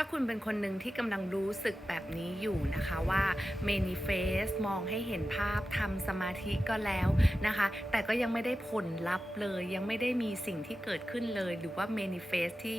าคุณเป็นคนหนึ่งที่กำลังรู้สึกแบบนี้อยู่นะคะว่า manifest มองให้เห็นภาพทำสมาธิก็แล้วนะคะ แต่ก็ยังไม่ได้ผลลัพธ์เลย ยังไม่ได้มีสิ่งที่เกิดขึ้นเลย หรือว่า manifest ที่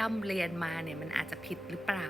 ล่ำเรียนมาเนี่ยมันอาจจะผิดหรือเปล่า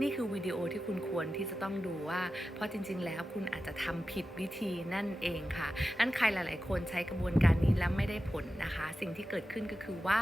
นี่คือวิดีโอที่คุณควรที่จะต้องดูว่า เพราะจริง ๆ แล้วคุณอาจจะทำผิดวิธีนั่นเองค่ะอันใครหลาย ๆ คนใช้กระบวนการนี้แล้วไม่ได้ผลนะคะ สิ่งที่เกิดขึ้นก็คือว่า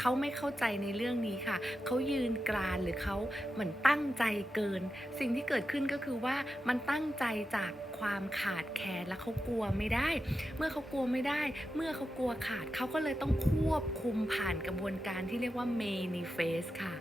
เขาไม่เข้าใจในเรื่องนี้ค่ะ เขายืนกรานหรือเขาเหมือนตั้งใจเกิน สิ่งที่เกิดขึ้นก็คือว่ามันตั้งใจจาก ความขาดแคลนและเขากลัวไม่ได้ เมื่อเขากลัวไม่ได้ เมื่อเขากลัวขาดเขาก็เลยต้องควบคุมผ่านกระบวนการที่เรียกว่า manifest ค่ะ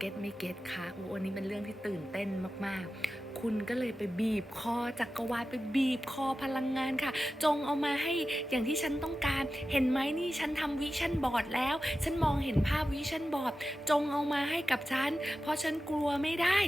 get ไม่ get ค่ะอันนี้เป็นเรื่องที่ตื่นเต้นมากๆ คุณก็เลยไปบีบคอจักรวาลไปบีบคอพลังงานค่ะ จงเอามาให้อย่างที่ฉันต้องการ เห็นไหมนี่ฉันทำวิชั่นบอร์ดแล้ว ฉันมองเห็นภาพวิชั่นบอร์ดจงเอามาให้กับฉัน เพราะฉันกลัวไม่ได้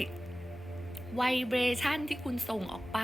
ไวเบรชันที่คุณส่งออกไป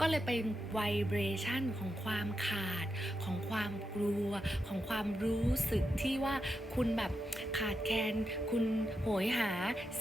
ก็เลยเป็นไวเบรชันของความขาด ของความกลัว ของความรู้สึกที่ว่าคุณแบบขาดแคลนคุณโหยหา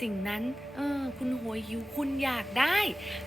สิ่งนั้นเออคุณโหยหิวคุณอยากได้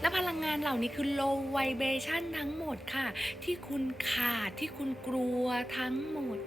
และพลังงานเหล่านี้คือ low vibration ทั้งหมดค่ะ ที่คุณขาดที่คุณกลัวทั้งหมด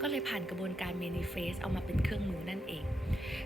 ก็เลยผ่านกระบวนการ manifest เอามาเป็นเครื่องมือนั่นเอง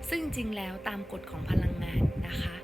ซึ่งจริงแล้วตามกฎของพลังงานนะคะ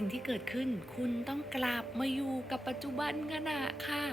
สิ่งที่เกิดขึ้น คุณต้องกลับมาอยู่กับปัจจุบันขณะค่ะ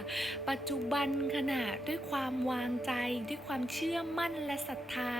ปัจจุบันขณะด้วยความวางใจ ด้วยความเชื่อมั่นและศรัทธา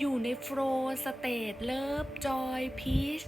อยู่ในโฟล์สเตทเลิฟจอยพีช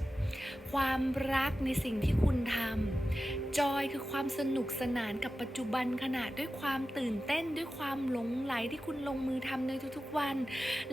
ความรักในสิ่งที่คุณทำจอยคือความสนุกสนานกับปัจจุบันขณะด้วยความตื่นเต้นด้วยความหลงไหลที่คุณลงมือทำในทุกๆวัน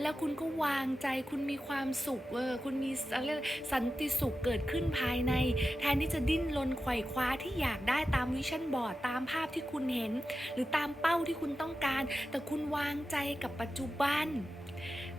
แล้วคุณก็วางใจคุณมีความสุขเออคุณมีอะไรสันติสุขเกิดขึ้นภายในแทนที่จะดิ้นรนไขว่คว้าที่อยากได้ตามวิชั่นบอร์ดตามภาพที่คุณเห็น หรือตามเป้าที่คุณต้องการ แต่คุณวางใจกับปัจจุบัน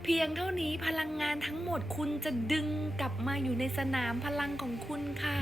เพียงเท่านี้พลังงานทั้งหมดคุณจะดึงกลับมาอยู่ในสนามพลังของคุณค่ะ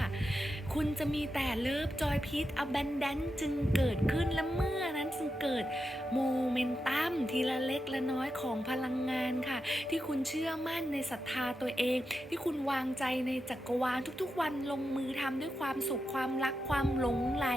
คุณจะมีแต่เลิฟจอยพี e อ b บ n แดนจึงเกิดขึ้นและเมื่อนั้นจึงเกิดโมเมนตัมทีละเล็กละน้อยของพลังงานค่ะ ที่คุณเชื่อมั่นในศรัทธาตัวเอง ที่คุณวางใจในจักรวาลทุกๆวันลงมือทำด้วยความสุขความรักความหลงไหล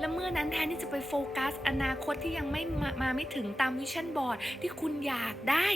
และเมื่อนั้นแทนที่จะไปโฟกัส อนาคตที่ยังไม่มามาไม่ถึงตามวิชั่นบอร์ดที่คุณอยากได้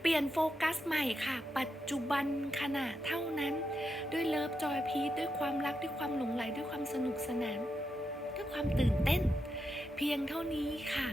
เปลี่ยนโฟกัสใหม่ค่ะ ปัจจุบันขณะเท่านั้น ด้วยเลิฟจอยพีด้วยความรักด้วยความหลงไหลด้วยความสนุกสนาน ด้วยความตื่นเต้น เพียงเท่านี้ค่ะ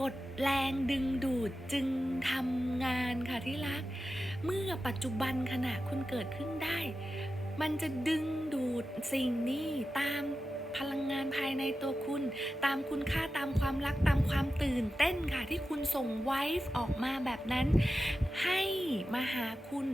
กดแรงดึงดูดจึงทำงานค่ะที่รัก เมื่อปัจจุบันขณะคุณเกิดขึ้นได้ มันจะดึงดูดสิ่งนี้ตาม พลังงานภายในตัวคุณ ตามคุณค่าตามความรักตามความตื่นเต้นค่ะที่คุณส่งไวฟ์ออกมาแบบนั้น ให้มาหาคุณ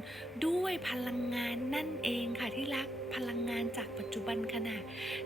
ด้วยพลังงานนั่นเองค่ะที่รักพลังงานจากปัจจุบันขณะ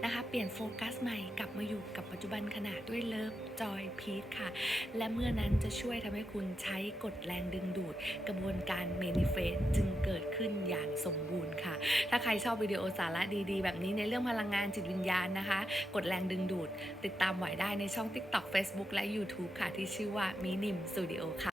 นะคะ เปลี่ยนโฟกัสใหม่กลับมาอยู่กับปัจจุบันขณะด้วยเลิฟจอยพีทค่ะ และเมื่อนั้นจะช่วยทำให้คุณใช้กฎแรงดึงดูด กระบวนการเมนิเฟสจึงเกิดขึ้นอย่างสมบูรณ์ค่ะ ถ้าใครชอบวิดีโอสาระดีๆ แบบนี้ในเรื่องพลังงานจิตวิญญาณนะคะนะคะ กดแรงดึงดูด ติดตามไหวได้ในช่อง TikTok Facebook และ YouTube ค่ะ ที่ชื่อว่ามินิมสตูดิโอค่ะ